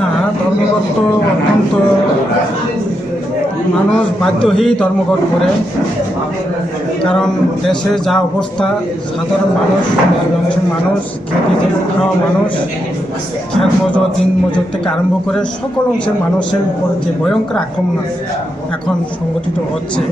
না, ধর্মঘট অত্যন্ত মানুষ বাধ্য হয়েই ধর্মঘট করে। কারণ দেশে যা অবস্থা, সাধারণ মানুষ মানুষ খেতে খাওয়া মানুষ খেত মজুর দিন মজুর থেকে আরম্ভ করে সকল অংশের মানুষের উপর যে ভয়ঙ্কর আক্রমণ এখন সংগঠিত হচ্ছে,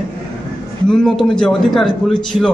ন্যূনতম যে অধিকারগুলি ছিল,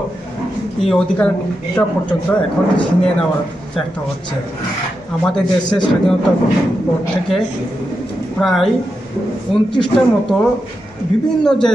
এই অধিকারটা পর্যন্ত এখন ছিনিয়ে নেওয়ার চেষ্টা হচ্ছে। আমাদের দেশে স্বাধীনতার পর থেকে প্রায় উনত্রিশটার মতো বিভিন্ন যে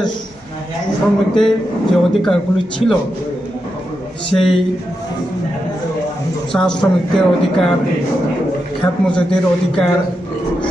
শ্রমিকদের যে অধিকারগুলি ছিল, সেই চা শ্রমিকদের অধিকার খ্যাত মজুরদের অধিকার,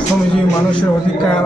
শ্রমজীবী মানুষের অধিকার,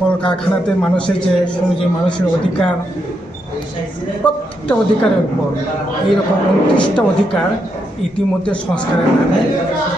কলকারখানাতে মানুষের যে শ্রমজীবী মানুষের অধিকার, প্রত্যেকটা অধিকারের উপর এইরকম উনত্রিশটা অধিকার ইতিমধ্যে সংস্কারের নামে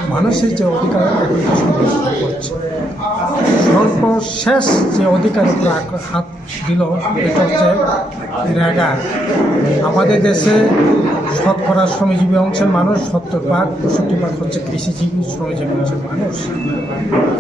মানুষের যে অধিকার এগুলিকে সংরক্ষণ করছে। সর্বশেষ যে অধিকার হাত দিল, এটা হচ্ছে রেগা আমাদের দেশে শতকরা শ্রমজীবী অংশের মানুষ সত্তর ভাগ পঁয়ষট্টি ভাগ হচ্ছে কৃষিজীবী, শ্রমজীবী অংশের মানুষ।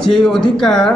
যে অধিকার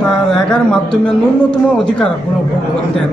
তার এগার মাধ্যমে ন্যূনতম অধিকারগুলো ভোগ করতেন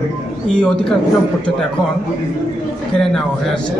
এই অধিকারগুলো পর্যন্ত এখন কেড়ে নেওয়া হয়েছে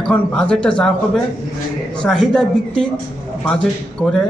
এখন বাজেটটা যা হবে চাহিদা ভিত্তিক বাজেট করে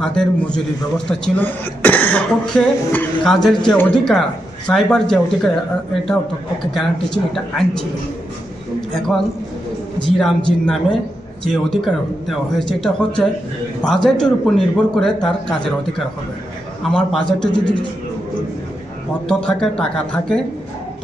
তাদের মজুরির ব্যবস্থা ছিল। পক্ষে কাজের যে অধিকার, সাইবার যে অধিকার এটা পক্ষে গ্যারান্টি ছিল, এটা আইন ছিল। এখন জি রামজির নামে যে অধিকার দেওয়া হয়েছে, এটা হচ্ছে বাজেটের উপর নির্ভর করে তার কাজের অধিকার হবে। আমার বাজেটে যদি অর্থ থাকে, টাকা থাকে,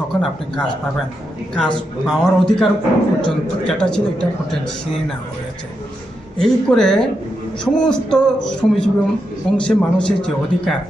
তখন আপনি কাজ পাবেন। কাজ পাওয়ার অধিকার পর্যন্ত যেটা ছিল, এটা পর্যন্ত ছিনিয়ে নেওয়া হয়েছে। এই করে সমস্ত শ্রমজীবী অংশে মানুষের যে অধিকার,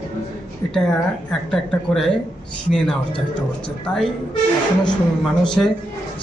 এটা একটা একটা করে ছিনিয়ে নেওয়ার চেষ্টা হচ্ছে তাই এখনও মানুষের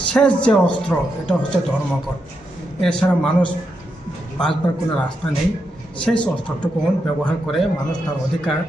শেষ যে অস্ত্র, এটা হচ্ছে ধর্মঘট। এছাড়া মানুষ বাঁচবার কোনো রাস্তা নেই। শেষ অস্ত্রটুকু ব্যবহার করে মানুষ তার অধিকার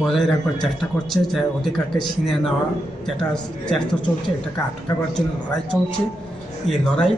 বজায় রাখবার চেষ্টা করছে, যে অধিকারকে ছিনিয়ে নেওয়া, যেটা চেষ্টা চলছে, এটাকে আটকাবার জন্য লড়াই চলছে। এই লড়াই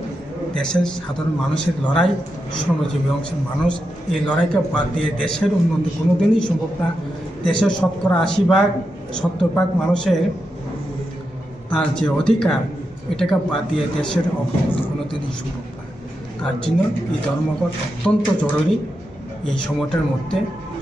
দেশের সাধারণ মানুষের লড়াই, শ্রমজীবী অংশের মানুষ, এই লড়াইকে বাদ দিয়ে দেশের উন্নতি কোনোদিনই সম্ভব না। দেশের শতকরা আশি ভাগ, সত্তর ভাগ মানুষের তার যে অধিকার, এটাকে বাদ দিয়ে দেশের অগ্রগতি কোনোদিনই সম্ভব না। তার জন্য এই ধর্মঘট অত্যন্ত জরুরি। এই সময়টার মধ্যে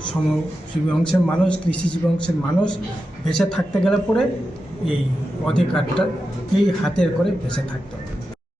শ্রমজীবী অংশের মানুষ, কৃষিজীবী অংশের মানুষ বেঁচে থাকতে গেলে পরে এই অধিকারটা এই হাতের করে বেঁচে থাকতে হবে।